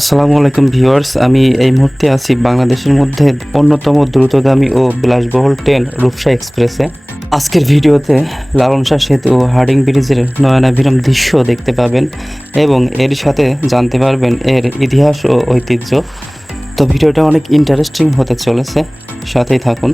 আসসালামু আলাইকুম ভিউয়ার্স, আমি এই মুহূর্তে আছি বাংলাদেশের মধ্যে অন্যতম দ্রুতগামী ও বিলাসবহুল ট্রেন রূপসা এক্সপ্রেসে। আজকের ভিডিওতে লালন শাহ সেতু ও হার্ডিং ব্রিজের নয়নাভিরম দৃশ্য দেখতে পাবেন এবং এর সাথে জানতে পারবেন এর ইতিহাস ও ঐতিহ্য। তো ভিডিওটা অনেক ইন্টারেস্টিং হতে চলেছে, সাথেই থাকুন।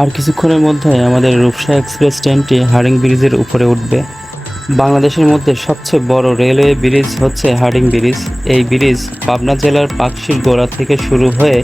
আর কিছুক্ষণের মধ্যে আমাদের রূপসা এক্সপ্রেস ট্রেনটি হার্ডিং ব্রিজের উপরে উঠবে। বাংলাদেশের মধ্যে সবচেয়ে বড় রেলওয়ে ব্রিজ হচ্ছে হার্ডিং ব্রিজ। এই ব্রিজ পাবনা জেলার পাকশির গোড়া থেকে শুরু হয়ে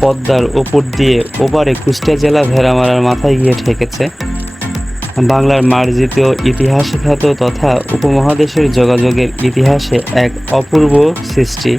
পদ্মার ওপর দিয়ে ওপারে কুষ্টিয়া জেলা ভেড়ামারার মাথায় গিয়ে ঠেকেছে। বাংলার মার্জিত ইতিহাস খ্যাত তথা উপমহাদেশের যোগাযোগের ইতিহাসে এক অপূর্ব সৃষ্টি।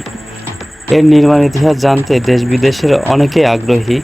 এর নির্মাণ ইতিহাস জানতে দেশ বিদেশের অনেকেই আগ্রহী।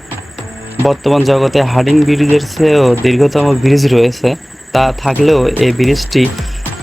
বর্তমান জগতে হার্ডিং ব্রিজের চেয়েও দীর্ঘতম ব্রিজ রয়েছে। তা থাকলেও এই ব্রিজটি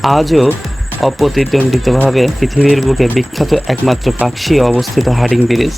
আজও অপ্রতিদ্বন্দ্বিতভাবে পৃথিবীর বুকে বিখ্যাত একমাত্র পাকশি অবস্থিত হার্ডিং ব্রিজ।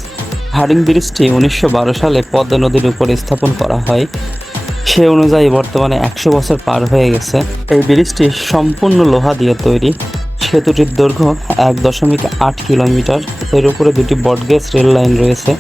হার্ডিং ব্রিজটি উনিশশো বারো সালে পদ্মা নদীর উপর স্থাপন করা হয়। সে অনুযায়ী বর্তমানে একশো বছর পার হয়ে গেছে। এই ব্রিজটি সম্পূর্ণ লোহা দিয়ে তৈরি। সেতুটির দৈর্ঘ্য এক দশমিক আট কিলোমিটার। এর উপরে দুটি বটগেজ রেল লাইন রয়েছে।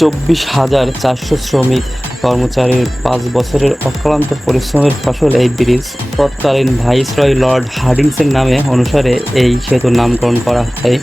চব্বিশ হাজার চারশো শ্রমিক কর্মচারীর পাঁচ বছরের অক্লান্ত পরিশ্রমের ফসল এই ব্রিজ। তৎকালীন ভাইসরয় লর্ড হার্ডিংসের নামে অনুসারে এই সেতুর নামকরণ করা হয়।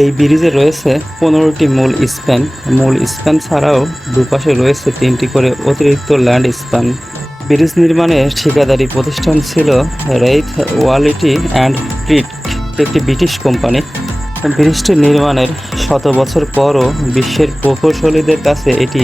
এই ব্রিজে রয়েছে পনেরোটি মূল স্প্যান। মূল স্প্যান ছাড়াও দুপাশে রয়েছে তিনটি করে অতিরিক্ত ল্যান্ড স্প্যান। ব্রিজ নির্মাণে ঠিকাদারি প্রতিষ্ঠান ছিল রেইথ ওয়ালিটি অ্যান্ড প্রিট একটি ব্রিটিশ কোম্পানি। ব্রিজটি নির্মাণের শত বছর পরও বিশ্বের প্রকৌশলীদের কাছে এটি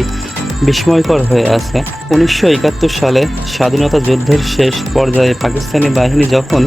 বিস্ময়কর হয়ে আছে। উনিশশো একাত্তর সালে স্বাধীনতা যুদ্ধের শেষ পর্যায়ে পাকিস্তানি বাহিনী যখন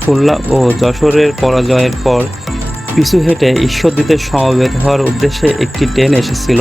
খুলনা ও যশোরের পরাজয়ের পর পিছু হেঁটে ঈশ্বরদীতে সমবেত হওয়ার উদ্দেশ্যে একটি ট্রেন এসেছিল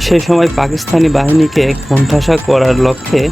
সেই সময় পাকিস্তানি বাহিনীকে কোণঠাসা করার লক্ষ্যে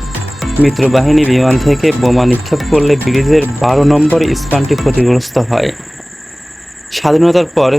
মিত্র বাহিনী বিমান থেকে বোমা নিক্ষেপ করলে ব্রিজের বারো নম্বর স্থানটি ক্ষতিগ্রস্ত হয়। স্বাধীনতার পর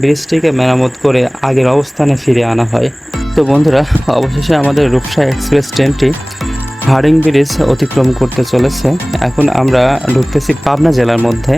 ব্রিজটিকে মেরামত করে আগের অবস্থানে ফিরে আনা হয়। তো বন্ধুরা, অবশেষে আমাদের রূপসা এক্সপ্রেস ট্রেনটি হার্ডিং ব্রিজ অতিক্রম করতে চলেছে। এখন আমরা ঢুকতেছি পাবনা জেলার মধ্যে।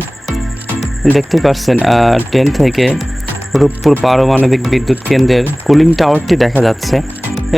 দেখতে পাচ্ছেন ট্রেন থেকে রূপপুর পারমাণবিক বিদ্যুৎ কেন্দ্রের কুলিং টাওয়ারটি দেখা যাচ্ছে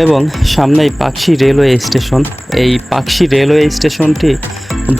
এবং সামনেই পাকশি রেলওয়ে স্টেশন। এই পাকশি রেলওয়ে স্টেশনটি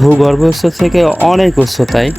ভূগর্ভস্থ থেকে অনেক উচ্চতায়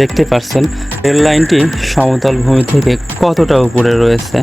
দেখতে পাচ্ছেন রেল লাইনটি সমতল ভূমি থেকে কতটা উপরে রয়েছে।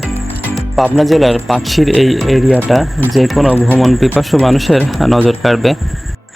পাবনা জেলার পাকশির এই এরিয়াটা যে কোনো ভ্রমণ পিপাসু মানুষের নজর কাড়বে।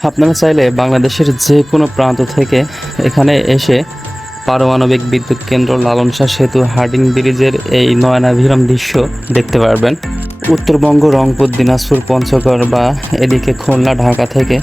আপনারা চাইলে বাংলাদেশের যে কোনো প্রান্ত থেকে এখানে এসে পারমাণবিক বিদ্যুৎ কেন্দ্র লালন শাহ সেতু হার্ডিং ব্রিজের এই নয়নাভিরম দৃশ্য দেখতে পারবেন। উত্তরবঙ্গ, রংপুর, দিনাজপুর, পঞ্চগড় বা এদিকে খুলনা, ঢাকা থেকে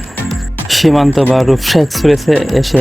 সীমান্ত বা রূপসা এক্সপ্রেসে এসে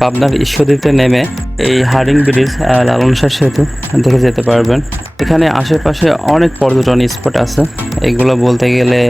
পাবনার ঈশ্বরদীতে নেমে এই হার্ডিং ব্রিজ লালন শাহ সেতু দেখে যেতে পারবেন। এখানে আশেপাশে অনেক পর্যটন স্পট আছে। এগুলো বলতে গেলে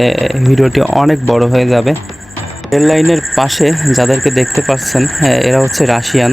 ভিডিওটি অনেক বড় হয়ে যাবে। রেল লাইনের পাশে যাদেরকে দেখতে পাচ্ছেন এরা হচ্ছে রাশিয়ান।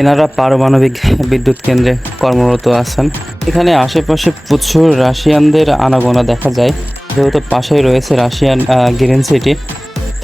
এনারা পারমাণবিক বিদ্যুৎ কেন্দ্রে কর্মরত আছেন। এখানে আশেপাশে প্রচুর রাশিয়ানদের আনাগোনা দেখা যায়। যেহেতু পাশেই রয়েছে রাশিয়ান গ্রিন সিটি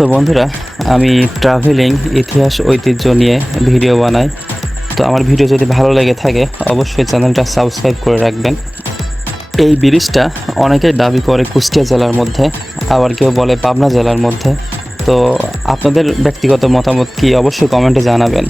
তো বন্ধুরা, আমি ট্রাভেলিং ইতিহাস, ঐতিহ্য নিয়ে ভিডিও বানাই। তো আমার ভিডিও যদি ভালো লেগে থাকে, অবশ্যই চ্যানেলটা সাবস্ক্রাইব করে রাখবেন। এই ব্রিজটা অনেকেই দাবি করে কুষ্টিয়া জেলার মধ্যে, আবার কেউ বলে পাবনা জেলার মধ্যে। তো আপনাদের ব্যক্তিগত মতামত কি, অবশ্যই কমেন্টে জানাবেন।